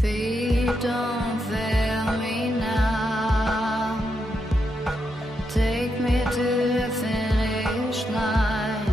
Feet don't fail me now. Take me to the finish line.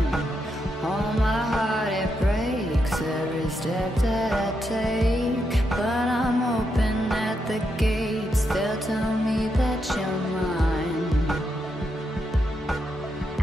Oh, my heart it breaks every step that I take. But I'm hoping at the gates they'll tell me that you're mine.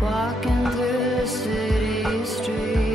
Walking through the city streets.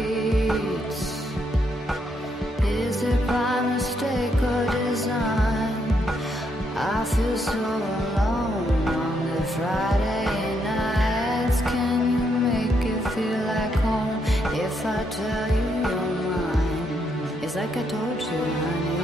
Feel so alone on the Friday nights. Can you make it feel like home if I tell you you're mine? It's like I told you, honey.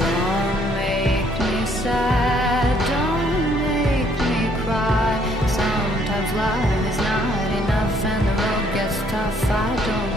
Don't make me sad. Don't make me cry. Sometimes life is not enough and the road gets tough. I don't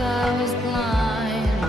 I was blind.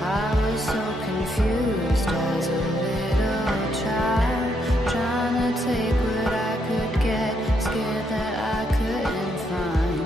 I was so confused as a little child, trying to take what I could get, scared that I couldn't find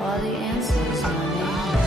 all the answers, honey.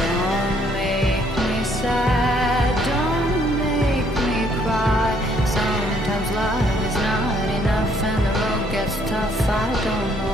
Don't make me sad, don't make me cry. Sometimes love is not enough and the road gets tough. I don't know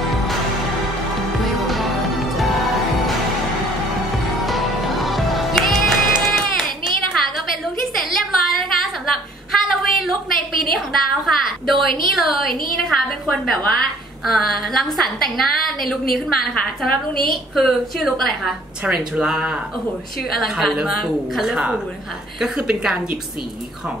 โดยนี่เลยนี่นะคะเป็นคนแบบว่าเอ่อรังสรรค์แต่งหน้าในลุคนี้ขึ้นมานะคะสำหรับลุคนี้คือชื่อลุคอะไรคะ Tarantula โอ้โห ชื่ออลังการมาก Colorful ค่ะ Colorful นะคะ ก็คือเป็นการหยิบสีของ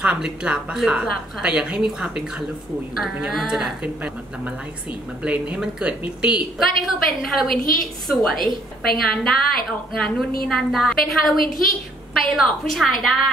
ความลึกลับอะลึค่ะกลับค่ะ แต่ยังให้มีความเป็น colorful อยู่อ่าไม่งั้นมันจะ dark เกินไปมันนำมาไล่สีมา blend ให้มันเกิดมิติ ก็นี่คือเป็นฮาโลวีนที่สวยไปงานได้ออกงานนู่นนี่นั่นได้ เป็นฮาโลวีนที่ไป หลอกผู้ชายได้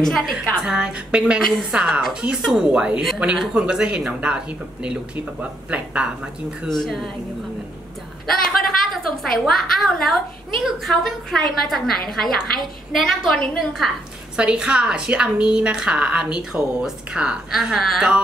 ผู้ชายติดกับใช่ เป็นแมงมุมสาวที่สวย วันนี้ทุกคนก็จะเห็นน้องดาวที่แบบในลุคที่แบบว่าแปลกตามากยิ่งขึ้นใช่มีความแบบจ้าแล้วหลายคนนะคะจะสงสัยว่าอ้าวแล้ว นี่คือเขาเป็นใครมาจากไหนนะคะ อยากให้แนะนำตัวนิดนึงค่ะส วัสดีค่ะ ชื่ออามี่นะคะอามี่โทสค่ะอ่าฮะก็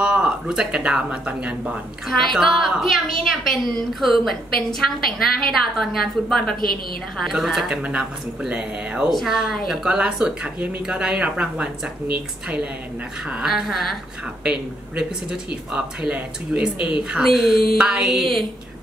รู้จักกระดาวมาตอนงานบอลค่ะใช่แล้วก็พี่อามี่เนี่ยเป็นคือเหมือนเป็นช่างแต่งหน้าให้ดาวตอนงานฟุตบอลประเพณีนะคะก็รู้จักกันมานานพอสมควรแล้ว ใช่แล้วก็ล่าสุดค่ะ พี่อามี่ก็ได้รับรางวัลจาก NYX Thailand นะคะอ่าฮะค่ะเป็น representative of Thailand to USA ค่ะ นี่ ไป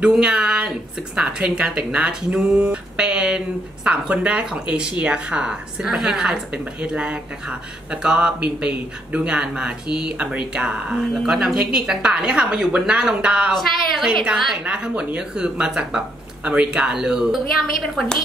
ดูงานศึกษาเทรนด์การแต่งหน้าที่นู่นเป็น 3 คนแรกของเอเชียค่ะ ซึ่งประเทศไทยจะเป็นประเทศแรกนะคะ แล้วก็บินไปดูงานมาที่อเมริกา แล้วก็นำเทคนิคต่างๆเนี่ยค่ะมาอยู่บนหน้าน้องดาวใช่แล้วเทก็รนเห็นด์การว่าแต่งหน้าทั้งหมดนี้ก็คือมาจากแบบอเมริกาเลยคือพี่อามี่เป็นคนที่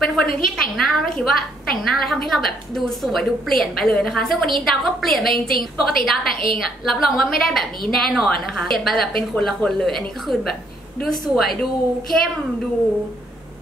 เป็นคนหนึ่งที่แต่งหน้าแล้วเราคิดว่าแต่งหน้าแล้วทำให้เราแบบดูสวยดูเปลี่ยนไปเลยนะคะ ซึ่งวันนี้ดาวก็เปลี่ยนไปจริงๆ ปกติดาวแต่งเองอะรับรองว่าไม่ได้แบบนี้แน่นอนนะคะ เปลี่ยนไปแบบเป็นคนละคนเลย อันนี้ก็คือแบบ ดูสวยดูเข้มดู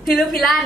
พิลึกพิลั่น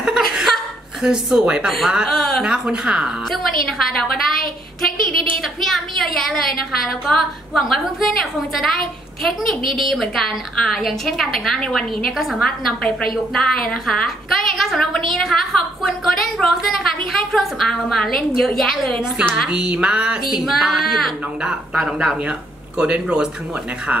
คือสวยแบบว่าเออน่าค้นหา ซึ่งวันนี้นะคะเราก็ได้เทคนิคดีๆ จากพี่อาร์มี่เยอะแยะเลยนะคะ แล้วก็หวังว่าเพื่อนๆเนี่ยคงจะได้เทคนิคดีๆ เหมือนกัน อ่า อย่างเช่นการแต่งหน้าในวันนี้เนี่ยก็สามารถนำไปประยุกต์ได้นะคะ ก็ยังไงก็สำหรับวันนี้นะคะ ขอบคุณ Golden Rose ด้วยนะคะ ที่ให้เครื่องสำอางเรามาเล่นเยอะแยะเลยนะสีคะดีมากดีสีมากตาที่อยู่บนน้องดาว ตาน้องดาวเนี้ย golden rose ทั้งหมดนะคะ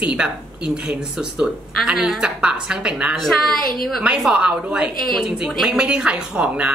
สีแบบอินเทนส์สุดอ่าฮะๆอันนี้จากปากช่างแต่งหน้าเลย ใช่นี่แบบไม่ฟอร์เอาด้วยพูดเองพูดจริงพูดๆเองไม่ไม่ได้ขายของนะ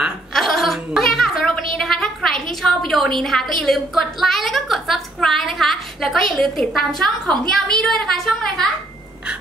โอเคค่ะสำหรับวันนี้นะคะ ถ้าใครที่ชอบวิดีโอนี้นะคะ ก็อย่าลืมกดไลค์แล้วก็กด subscribe นะคะ แล้วก็อย่าลืมติดตามช่องของพี่อามี่ด้วยนะคะ ช่องอะไรคะ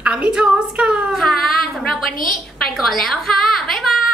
อามิโทสค่ะ ค่ะสำหรับวันนี้ไปก่อนแล้วค่ะ บ๊ายบาย